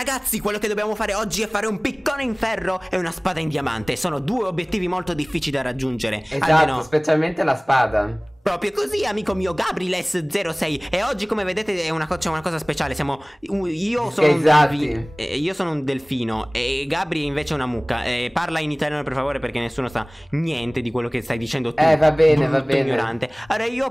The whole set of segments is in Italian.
ragazzi, quello che dobbiamo fare oggi è fare un piccone in ferro e una spada in diamante. Sono due obiettivi molto difficili da raggiungere. Esatto, Almeno specialmente la spada. Proprio così, amico mio, Gabriles06. E oggi, come vedete, è una co- c'è una cosa speciale. Siamo. un- io sono un Disgazzati. delfi- eh, Io sono un delfino. E Gabri invece è una mucca. Eh, parla in italiano, per favore, perché nessuno sa niente di quello che stai dicendo tu. Eh, va bene, va bene. ignorante. Allora, io ho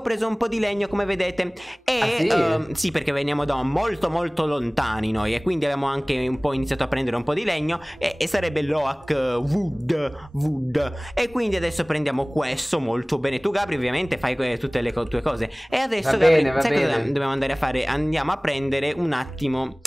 preso un po' di legno, come vedete. E Ah, sì? ehm, sì, perché veniamo da molto, molto lontani noi. E quindi abbiamo anche un po' iniziato a prendere un po' di legno. E, e sarebbe l'oak wood. Wood. E quindi adesso prendiamo questo molto bene. Tu, Gabri, ovviamente fai que- tutte le co- tue cose. E adesso, Va bene, va sai cosa bene. dobbiamo andare a fare? Andiamo a prendere un attimo.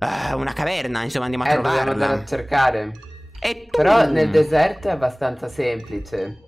eh, una caverna, insomma, andiamo a Eh, dobbiamo andare trovarla. a cercare. E tu Però nel deserto è abbastanza semplice.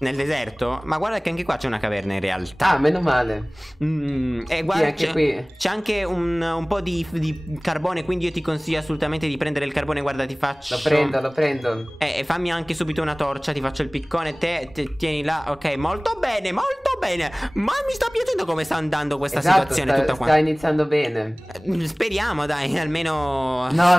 Nel deserto? Ma guarda che anche qua c'è una caverna in realtà. Ah, meno male. Mm, e guarda, anche c'è, anche un, un po' di, di carbone, quindi io ti consiglio assolutamente di prendere il carbone. Guarda, ti faccio. Lo prendo, lo prendo. Eh, e fammi anche subito una torcia, ti faccio il piccone, te, te- tieni là, ok, molto bene, molto bene. Ma mi sta piacendo come sta andando questa esatto, situazione sta, tutta qua. sta iniziando bene. Eh, Speriamo, dai, almeno. No,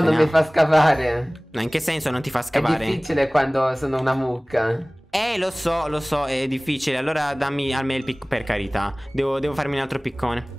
non speriamo. mi fa scavare. No, in che senso non ti fa È scavare? difficile quando sono una mucca. Eh, lo so, lo so, è difficile. Allora dammi a me il piccone. Per carità, devo, devo farmi un altro piccone.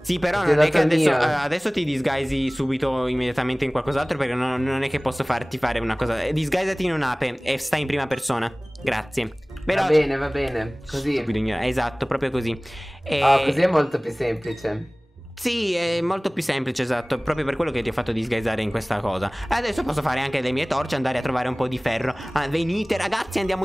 Sì, però non è che adesso, eh, adesso ti disguisi subito immediatamente in qualcos'altro perché non, non è che posso farti fare una cosa. Eh, Disguisati in un'ape e stai in prima persona. Grazie. Va Veloce. bene, va bene. Così. Stupido. Esatto, proprio così. E... Ah, così è molto più semplice. Sì, è molto più semplice, esatto. Proprio per quello che ti ho fatto disguisare in questa cosa. Adesso posso fare anche le mie torce, andare a trovare un po' di ferro. Ah, venite, ragazzi, andiamo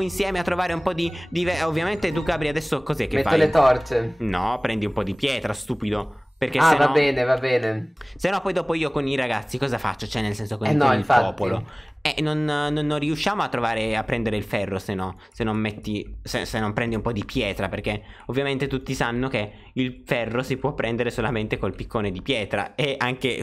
insieme a trovare un po' di. di Ovviamente tu, Gabri, adesso cos'è che Metto fai? le torce. No, prendi un po' di pietra, stupido. Perché ah, se va bene, va bene. Se no, poi dopo io con i ragazzi cosa faccio? Cioè, nel senso con, Eh no, il infatti. popolo. Eh, non, non- non riusciamo a trovare a prendere il ferro se no. Se non metti. Se, se non prendi un po' di pietra. Perché ovviamente tutti sanno che il ferro si può prendere solamente col piccone di pietra. E anche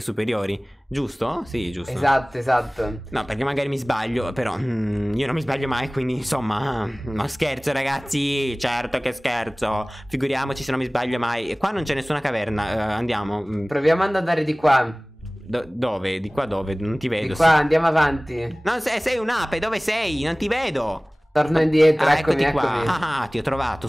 superiori. Giusto? Sì, giusto. Esatto, esatto. No, perché magari mi sbaglio, però mm, io non mi sbaglio mai, quindi insomma, no scherzo ragazzi, certo che scherzo, figuriamoci se non mi sbaglio mai. E Qua non c'è nessuna caverna, eh, andiamo. Mm, Proviamo ad andare di qua. Do- dove? Di qua dove? Non ti vedo. Di qua, andiamo avanti. No, sei, sei un'ape, dove sei? Non ti vedo. Torno indietro, Ah, eccomi, eccoti qua. eccomi. Ah, ti ho trovato,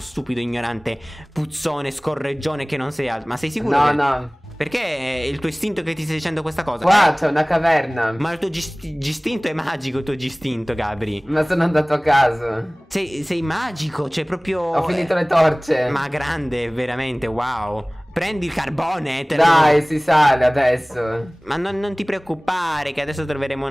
stupido ignorante, puzzone, scorreggione che non sei altro. Ma sei sicuro? No, che- no. Perché è il tuo istinto che ti stai dicendo questa cosa? Qua Eh, c'è una caverna. Ma il tuo gist- gistinto è magico, il tuo gistinto, Gabri. Ma sono andato a caso. Sei, sei magico, cioè proprio. Ho finito le torce. Ma grande, veramente, wow. Prendi il carbone, te lo- Dai, si sale adesso. Ma non, non ti preoccupare, che adesso troveremo un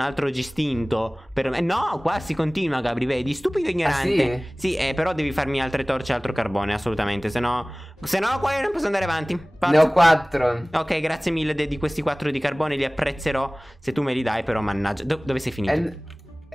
altro gistinto. Per... eh, no, qua si continua, Gabri, vedi? Stupido ignorante. sì, eh, però devi farmi altre torce e altro carbone, assolutamente. Se no. Se no, qua io non posso andare avanti. Forza. Ne ho quattro. Ok, grazie mille de- di questi quattro di carbone, li apprezzerò. Se tu me li dai, però, mannaggia. Do- dove sei finito? E,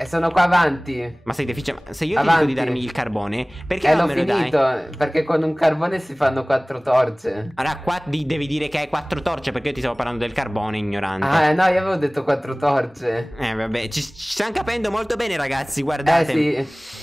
e sono qua avanti. Ma sei deficiente. Se io ti Avanti. dico di darmi il carbone, perché Eh, non me lo dai? finito. Perché con un carbone si fanno quattro torce. Allora, qua devi dire che hai quattro torce perché io ti stavo parlando del carbone, ignorante. Ah, eh, no, io avevo detto quattro torce. Eh, vabbè, ci, ci stiamo capendo molto bene, ragazzi, guardate. Eh sì.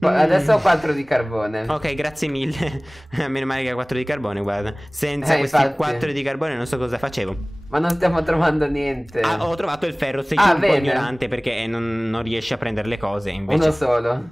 Mm. Adesso ho quattro di carbone. Ok, grazie mille. Meno male che hai 4 di carbone, guarda. Senza Eh, questi infatti. 4 di carbone non so cosa facevo. Ma non stiamo trovando niente. Ah, ho trovato il ferro, sei Ah, un po' bene. ignorante perché eh, non, non riesci a prendere le cose. Invece... Uno solo.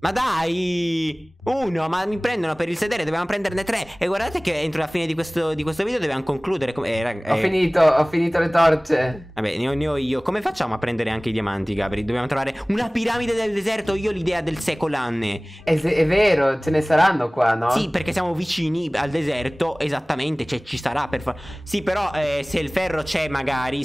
Ma dai! Uno, ma mi prendono per il sedere, dobbiamo prenderne tre. E guardate che entro la fine di questo, di questo video dobbiamo concludere. eh, rag- Ho eh, finito, ho finito le torce. Vabbè, ne ho, ne ho io. Come facciamo a prendere anche i diamanti, Gabri? Dobbiamo trovare una piramide del deserto. Io ho l'idea del secolanne. È, è vero, ce ne saranno qua, no? Sì, perché siamo vicini al deserto, esattamente, cioè ci sarà per fare. Sì, però eh, se il ferro c'è magari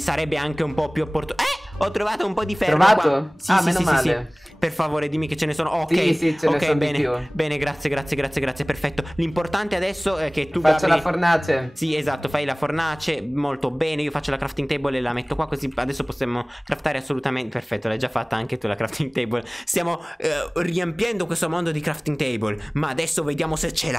sarebbe anche un po' più opportuno. Eh! Ho trovato un po' di ferro Trovato? qua. Sì, Ah, sì, meno sì, male. sì. Per favore, dimmi che ce ne sono. Ok, Sì, sì, ce ne ok, sono bene. Bene, grazie, grazie, grazie, grazie, perfetto. L'importante adesso è che tu Faccio Gabri- la fornace. Sì, esatto, fai la fornace, molto bene, io faccio la crafting table e la metto qua così adesso possiamo craftare assolutamente Perfetto, l'hai già fatta anche tu la crafting table Stiamo eh, riempiendo questo mondo di crafting table Ma adesso vediamo se ce la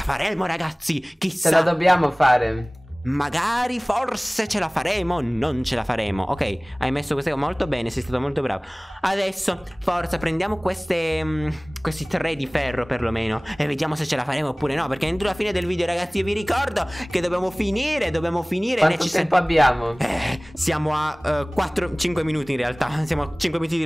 faremo ragazzi Ce Chissà la dobbiamo fare. Magari, forse ce la faremo, non ce la faremo. Ok, hai messo queste cose molto bene, sei stato molto bravo. Adesso, forza, prendiamo queste, mm, questi tre di ferro perlomeno e vediamo se ce la faremo oppure no. Perché entro la fine del video, ragazzi, io vi ricordo che dobbiamo finire, dobbiamo finire. Quanto tempo abbiamo? Eh, siamo a 4-5 minuti in realtà. Siamo a 5 minuti di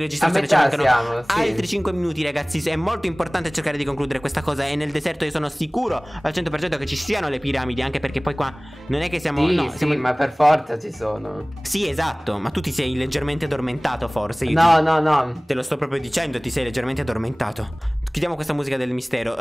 registrazione. Ci mancano siamo, sì. altri 5 minuti, ragazzi. È molto importante cercare di concludere questa cosa. E nel deserto io sono sicuro al 100% che ci siano le piramidi. Anche perché poi qua non è che siamo. Sì, no, sì, siamo- ma per forza ci sono. Sì, esatto. Ma tu ti sei leggermente addormentato, forse. Io No, ti- no, no. Te lo sto proprio dicendo, ti sei leggermente addormentato. Chiudiamo questa musica del mistero.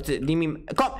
T- dimmi. co-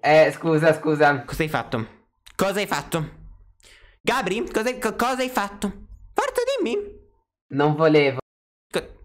Eh, scusa, scusa. cosa hai fatto? Cosa hai fatto? Gabri, cosa hai, co- cosa hai fatto? Forza, dimmi. Non volevo. Co-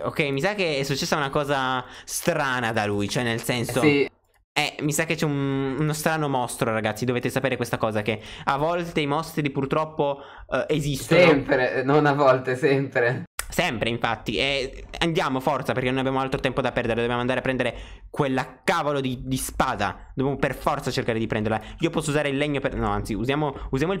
Ok, mi sa che è successa una cosa strana da lui, cioè nel senso... Sì. Eh, mi sa che c'è un- uno strano mostro, ragazzi. Dovete sapere questa cosa: che a volte i mostri purtroppo eh, esistono. Sempre, non a volte, sempre. Sempre, infatti. E andiamo, forza, perché non abbiamo altro tempo da perdere. Dobbiamo andare a prendere quella cavolo di, di spada. Dobbiamo per forza cercare di prenderla. Io posso usare il legno per. No, anzi, usiamo, usiamo il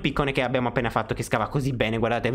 piccone che abbiamo appena fatto, che scava così bene. Guardate.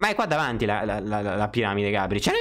Ma è qua davanti la, la- la- la- piramide, Gabri. Cioè,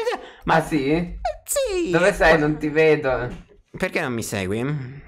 ma Ma sì? sì. Dove sei? Non ti vedo. Perché non mi segui?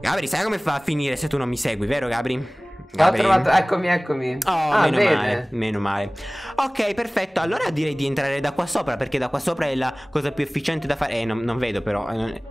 Gabri, sai come fa a finire se tu non mi segui, vero, Gabri? Ho Gabri? trovato. Eccomi, eccomi. Oh, ah, meno bene. male, meno male. Ok, perfetto. Allora direi di entrare da qua sopra, perché da qua sopra è la cosa più efficiente da fare. Eh, non, non vedo però. eh,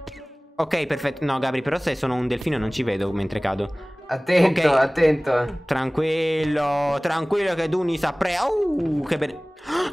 Ok, perfetto. No, Gabri, però se sono un delfino non ci vedo mentre cado. Attento, Ok. attento. Tranquillo, tranquillo che Duni saprà. Uh, che bene.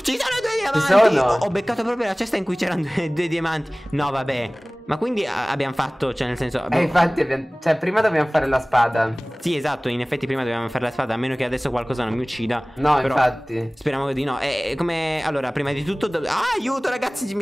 Ci sono due diamanti! sono? Ho beccato proprio la cesta in cui c'erano due, due diamanti. No, vabbè. Ma quindi abbiamo fatto, cioè nel senso... Eh, abbiamo- infatti, abbiamo- cioè, prima dobbiamo fare la spada. Sì, esatto, in effetti prima dovevamo fare la spada, a meno che adesso qualcosa non mi uccida. No, però infatti. Speriamo di no. E come... Allora, prima di tutto... do- Ah, aiuto ragazzi, ci-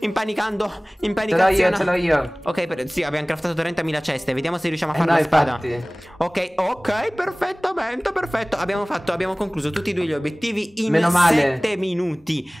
impanicando, Ce l'ho io, impanicazione. ce l'ho io. Ok, per- sì, abbiamo craftato 30.000 ceste, vediamo se riusciamo a Eh fare no, la spada. infatti. Ok, ok, perfettamente, perfetto. Abbiamo fatto, abbiamo concluso tutti e due gli obiettivi in Meno male. 7 minuti.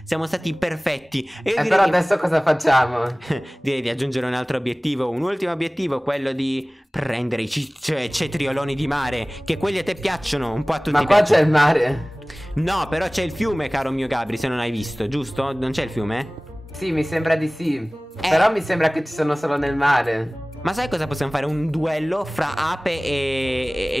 Siamo stati perfetti. E Eh, però di- adesso cosa facciamo? direi di aggiungere un altro obiettivo, un ultimo obiettivo, quello di prendere i ci- cioè, cetrioloni di mare, che quelli a te piacciono, un po' a tutti Ma qua c'è piacciono. il mare. No, però c'è il fiume, caro mio Gabri, se non hai visto, giusto? Non c'è il fiume? Sì, mi sembra di sì. Eh. Però mi sembra che ci sono solo nel mare. Ma sai cosa possiamo fare? Un duello fra ape e,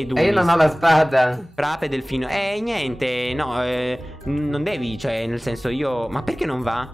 e, e E io non ho la spada. Fra ape e delfino. Eh, niente, no, eh, non devi, cioè, nel senso io... Ma perché non va?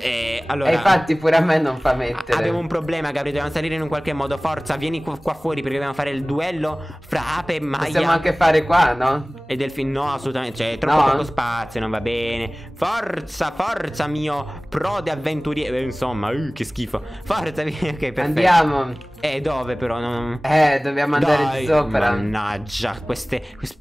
Eh, allora... E infatti pure a me non fa mettere. Abbiamo un problema, Gabri, dobbiamo salire in un qualche modo. Forza, vieni qua, fuori perché dobbiamo fare il duello fra ape, Possiamo maia anche fare qua, no? E delfino. No, assolutamente, cioè, troppo No? poco spazio, non va bene. Forza, forza, mio prode avventuriere. Eh, Insomma, uh, che schifo. Forza, vieni, ok, perfetto. Andiamo. Eh, dove però? Non... Eh, dobbiamo andare Dai, di sopra. Mannaggia, queste, quest-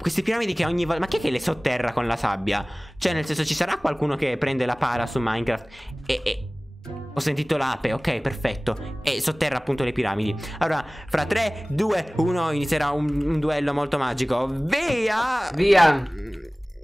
queste piramidi che ogni volta. Ma chi è che le sotterra con la sabbia? Cioè, nel senso, ci sarà qualcuno che prende la para su Minecraft e. e- Ho sentito l'ape, ok, perfetto. E sotterra appunto le piramidi. Allora, fra 3, 2, 1 inizierà un, un duello molto magico. Via! Via.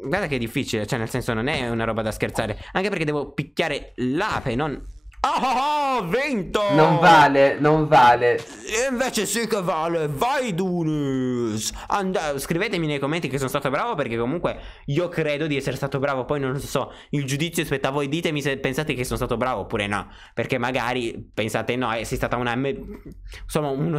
Guarda che è difficile, cioè nel senso non è una roba da scherzare. Anche perché devo picchiare l'ape, non... Oh, oh, oh, vinto! Non vale, non vale. E invece sì che vale, vai Dunis! And- scrivetemi nei commenti che sono stato bravo perché comunque io credo di essere stato bravo, poi non so, il giudizio spetta a voi, ditemi se pensate che sono stato bravo oppure no, perché magari pensate no, eh, sei stata una... insomma uno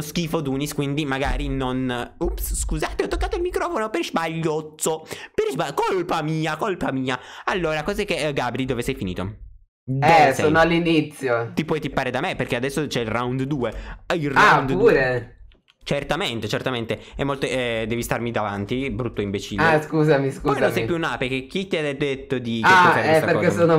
schifo Dunis, quindi magari non... Ups, scusate, ho toccato il microfono per sbagliozzo, per sbaglio, colpa mia, colpa mia. Allora, cos'è che... eh, Gabri, dove sei finito? Eh, sei? sono all'inizio. Ti puoi tippare da me perché adesso c'è il round 2. Il Ah, round due- pure. Certamente, certamente. È molto, eh, devi starmi davanti, brutto imbecille. Ah, scusami, Poi non sei scusami. più un'ape, che chi ti ha detto di che Ah, è questa perché cosa? sono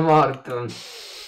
morto.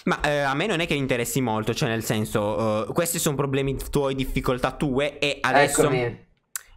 Ma eh, a me non è che interessi molto, cioè nel senso, eh, questi sono problemi tuoi, difficoltà tue e adesso... Eccomi.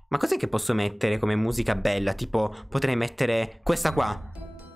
Ma cos'è che posso mettere come musica bella? Tipo, potrei mettere questa qua.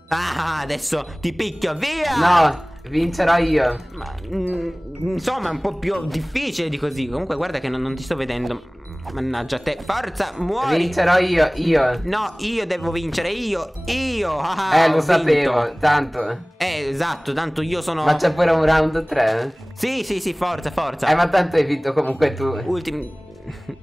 Ah, adesso ti picchio, via! No, vincerò io. Ma mm, insomma è un po' più difficile di così. Comunque guarda che non, non ti sto vedendo. Mannaggia te. Forza, muori. Vincerò io, io. No, io devo vincere, io, io. Ah, Eh, lo vinto. sapevo, tanto. Eh, esatto, tanto io sono... Ma c'è pure un round 3? Sì, sì, sì, forza, forza. Eh, ma tanto hai vinto comunque tu. Ultimi...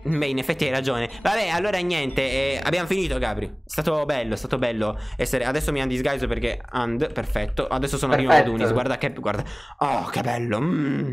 Beh, in effetti hai ragione. Vabbè, allora niente. Eh, abbiamo finito, Gabri. È stato bello, è stato bello essere. Adesso mi disguise perché. And, perfetto. Adesso sono Perfetto. di nuovo Dunis. Guarda che. Guarda. Oh, che bello. Mm.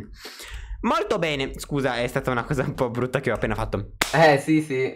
Molto bene. Scusa, è stata una cosa un po' brutta che ho appena fatto. Eh, sì, sì.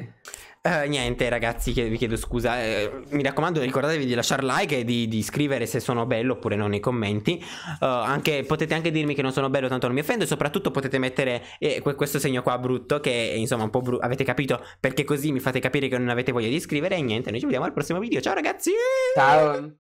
Eh, niente ragazzi, vi chiedo scusa. Eh, mi raccomando, ricordatevi di lasciare like e di, di scrivere se sono bello oppure no nei commenti. Eh, anche, potete anche dirmi che non sono bello, tanto non mi offendo. E soprattutto potete mettere eh, que- questo segno qua brutto, che è, insomma un po' brutto. Avete capito? Perché così mi fate capire che non avete voglia di scrivere. E niente, noi ci vediamo al prossimo video. Ciao ragazzi! Ciao.